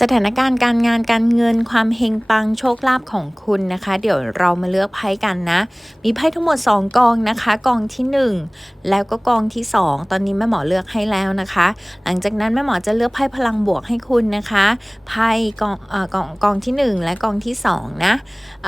สถานการณ์การงานการเงินความเฮงปังโชคลาภของคุณนะคะ เดี๋ยวเรามาเลือกไพ่กันนะ มีไพ่ทั้งหมด 2 กองนะคะ กองที่ 1 แล้วก็กองที่ 2 ตอนนี้แม่หมอเลือกให้แล้วนะคะ หลังจากนั้นแม่หมอจะเลือกไพ่พลังบวกให้คุณนะคะไพ่กองเอ่อกองกองที่ 1 และกองที่2นะ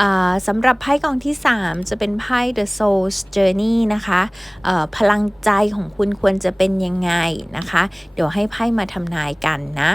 อ่าสำหรับไพ่กองที่ 3 จะเป็นไพ่ The Soul's Journey นะคะเอ่อพลังใจของคุณควรจะเป็นยังไงนะคะ เดี๋ยวให้ไพ่มาทำนายกันนะ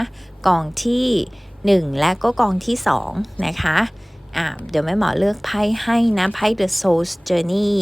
กองที่1 และก็กองที่ 2 นะคะอ่าเดี๋ยวแม่หมอเลือกไพ่ให้นะไพ่ The Soul's Journey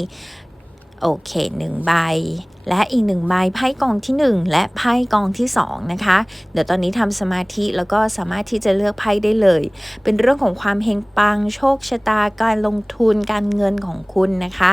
โอเคหนึ่งใบและอีกหนึ่งใบไพ่กองที่ 1 และไพ่กองที่2นะคะ เดี๋ยวตอนนี้ทำสมาธิแล้วก็สามารถที่จะเลือกไพ่ได้เลย เป็นเรื่องของความเฮงปังโชคชะตาการลงทุนการเงินของคุณนะคะ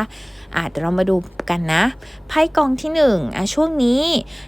อะเดี๋ยวเรามาดูกันนะ ไพ่กองที่1อะช่วงนี้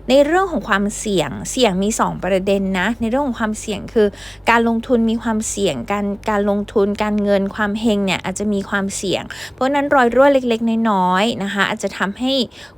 ในเรื่องของความเสี่ยงเสี่ยงมี 2 ประเด็นนะ ในเรื่องของความเสี่ยงคือ การลงทุนมีความเสี่ยงการการลงทุนการเงินความเฮงเนี่ยอาจจะมีความเสี่ยง เพราะฉะนั้นรอยรั่วเล็กๆน้อยๆนะคะอาจจะทำให้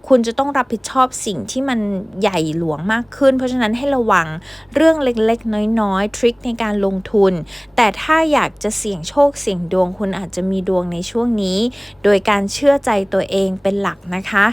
คุณจะต้องรับผิดชอบสิ่งที่มันใหญ่หลวงมากขึ้น เพราะฉะนั้นให้ระวังเรื่องเล็กๆ น้อยๆ ทริคในการลงทุน แต่ถ้าอยากจะเสี่ยงโชคเสี่ยงดวงคุณอาจจะมีดวงในช่วงนี้ โดยการเชื่อใจตัวเองเป็นหลักนะคะ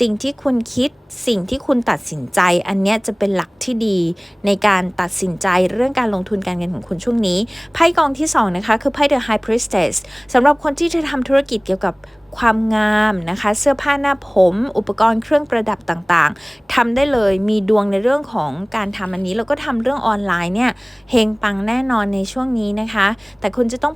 สิ่งที่คุณคิดสิ่งที่คุณตัดสินใจ อันนี้จะเป็นหลักที่ดีในการตัดสินใจเรื่องการลงทุนการเงินของคุณช่วงนี้ ไพ่กองที่สองนะคะคือไพ่ The High Priestess สำหรับคนที่จะทำธุรกิจเกี่ยวกับความงามนะคะ เสื้อผ้าหน้าผม อุปกรณ์เครื่องประดับต่างๆทำได้เลยมีดวงในเรื่องของการทำอันนี้ แล้วก็ทำเรื่องออนไลน์เนี่ยเฮงปังแน่นอนในช่วงนี้นะคะ แต่คุณจะต้อง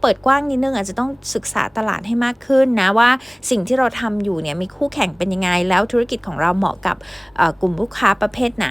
เปิดกว้างนิดนึง อาจจะต้องศึกษาตลาดให้มากขึ้นนะว่าสิ่งที่เราทำอยู่เนี่ยมีคู่แข่งเป็นยังไง แล้วธุรกิจของเราเหมาะกับกลุ่มลูกค้าประเภทไหน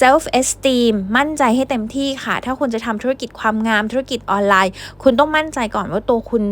self esteem มั่นใจให้เต็มที่ค่ะ ถ้าคุณจะทำธุรกิจความงามธุรกิจออนไลน์ คุณต้องมั่นใจก่อนว่าตัวคุณ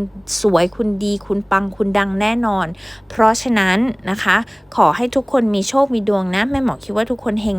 สวยคุณดี คุณปังคุณดังแน่นอน เพราะฉะนั้นนะคะ ขอให้ทุกคนมีโชคมีดวงนะแม่หมอคิดว่าทุกคนเฮง